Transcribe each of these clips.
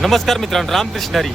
नमस्कार मित्रांनो रामकृष्णारी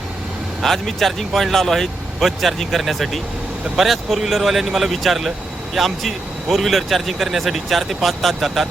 आज मी चार्जिंग पॉईंटला आलो आहे बस चार्जिंग करण्यासाठी. तर बऱ्याच फोर व्हीलरवाल्यांनी मला विचारलं की आमची फोर व्हीलर चार्जिंग करण्यासाठी चार ते पाच तास जातात.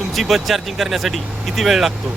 तुमची बस चार्जिंग करण्यासाठी किती वेळ लागतो?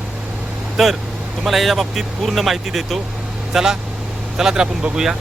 तर तुम्हाला याच्या बाबतीत पूर्ण माहिती देतो. चला चला तर आपण बघूया.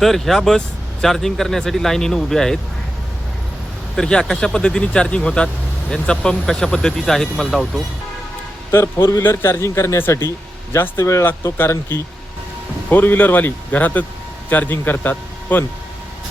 तर ह्या बस चार्जिंग करण्यासाठी लाईनीनं उभ्या आहेत. तर ह्या कशा पद्धतीने चार्जिंग होतात? यांचा पंप कशा पद्धतीचा आहे तुम्हाला दावतो. तर फोर व्हीलर चार्जिंग करण्यासाठी जास्त वेळ लागतो कारण की फोर व्हीलरवाली घरातच चार्जिंग करतात. पण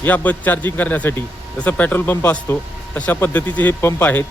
या बस चार्जिंग करण्यासाठी जसं पेट्रोल पंप असतो तशा पद्धतीचे हे पंप आहेत.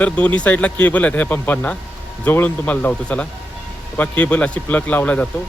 तर दोन्ही साईडला केबल आहेत ह्या पंपांना जवळून तुम्हाला लावतो चला. बघा केबल अशी प्लग लावला जातो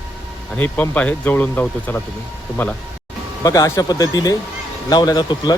आणि हे पंप आहे जवळून लावतो चला तुम्ही तुम्हाला. बघा अशा पद्धतीने लावला जातो प्लग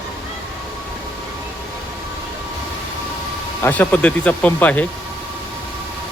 अशा पद्धतीचा पंप आहे.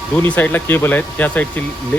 दोन्ही साईडला केबल आहेत. त्या साईडची ले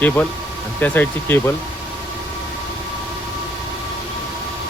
केबल आणि त्या साईडची केबल.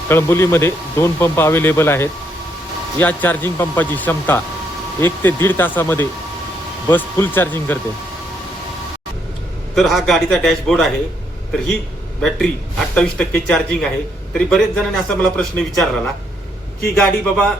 कळंबोलीमध्ये दोन पंप अवेलेबल आहेत. या चार्जिंग पंपाची क्षमता एक ते दीड तासामध्ये बस फुल चार्जिंग करते. तर हा गाडीचा डॅशबोर्ड आहे. तर ही बॅटरी अठ्ठावीस टक्के चार्जिंग आहे. तरी बरेच जणांनी असा मला प्रश्न विचारला की गाडी बाबा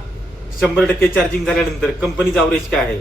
शंभर टक्के चार्जिंग झाल्यानंतर कंपनीचा अवरेज काय आहे?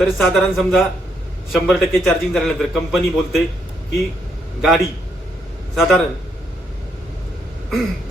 तर साधारण समजा शंभर टक्के चार्जिंग झाल्यानंतर कंपनी बोलते की गाडी साधारण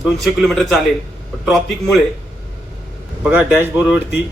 दोनशे किलोमीटर चालेल. ट्रॉफिकमुळे बघा डॅशबोर्डवरती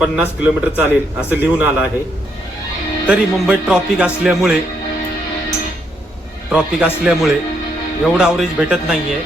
पन्नास किलोमीटर चालेल असं लिहून आलं आहे. तरी मुंबईत ट्रॉफिक असल्यामुळे ट्रॉफिक असल्यामुळे एवढं अवरेज भेटत नाहीये.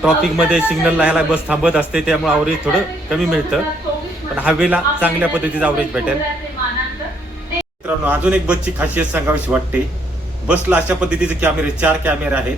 ट्रॉफिकमध्ये सिग्नल लायला बस थांबत असते त्यामुळे अवरेज थोडं कमी मिळतं. पण हवेला चांगल्या पद्धतीचं अवरेज भेटेल. मित्रांनो अजून एक बसची खासियत सांगावीशी वाटते. बसला अशा पद्धतीचे कॅमेरे चार कॅमेरे आहेत.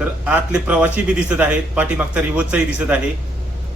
तर आतले प्रवासी बी दिसत आहेत पाठीमागचा रिव्हर्सचाही दिसत आहे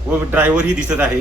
व ड्रायव्हरही दिसत आहे.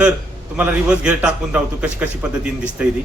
तर तुम्हाला रिव्हर्स गेअर टाकून राहतो कशी कशी पद्धतीने दिसतंय ती.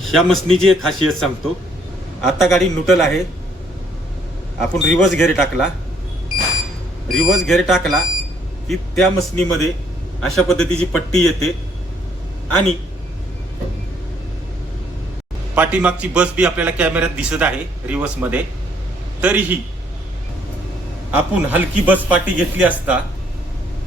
ह्या मसनीची एक खासियत सांगतो. आता गाडी न्यूटल आहे. आपण रिव्हर्स गेअर टाकला. रिव्हर्स गेअर टाकला की त्या मसनीमध्ये अशा पद्धतीची पट्टी येते. आणि पाठीमागची बस बी आपल्याला कॅमेऱ्यात दिसत आहे रिवर्समध्ये तरीही आपण हलकी बस पाठी घेतली असता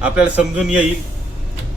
आपल्याला समजून येईल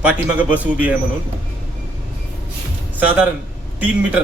पाठीमागं बस उभी आहे म्हणून. साधारण तीन मीटर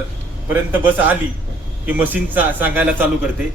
पर्यंत बस आली की मशीन सांगायला चालू करते.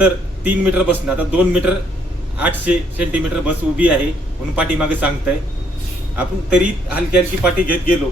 तर तीन मीटर बसणं आता दोन मीटर आठशे सेंटीमीटर बस उभी आहे म्हणून पाठीमागे सांगताय. आपण तरी हलकी हलकी पाठी घेत गेलो.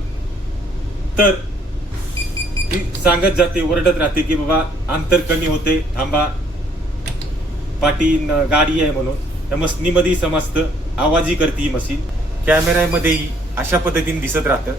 तर ती सांगत जाते ओरडत राहते की बाबा अंतर कमी होते थांबा. पाठी न- गाडी आहे म्हणून. त्या मशीनीमध्ये समजतं आवाजही करते ही मशीन कॅमेऱ्यामध्येही अशा पद्धतीने दिसत राहतं.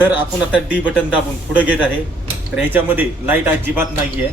तर आपण आता डी बटन दाबून पुढे घेत आहे. तर ह्याच्यामध्ये लाइट अजिबात नाहीये.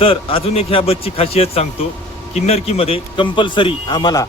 तर अजून एक ह्या बसची खासियत सांगतो किन्नरकीमध्ये कंपल्सरी आम्हाला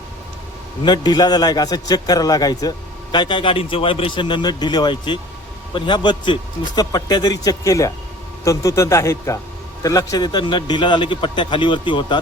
नट ढिला झालाय का असं चेक करायला लागायचं. काय काय गाडींचे व्हायब्रेशन नट ढिले व्हायचे पण ह्या बसचे नुसत्या पट्ट्या जरी चेक केल्या तंतोतंत आहेत का? तर लक्षात येतं नट ढिला झालं की पट्ट्या खालीवरती होतात.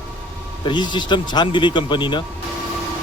तर ही सिस्टम छान दिली कंपनीनं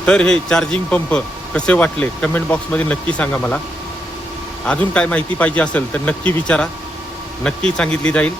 तर हे चार्जिंग पंप कसे वाटले? कमेंट बॉक्समध्ये नक्की सांगा मला. अजून काय माहिती पाहिजे असेल तर नक्की विचारा. नक्की सांगितली जाईल.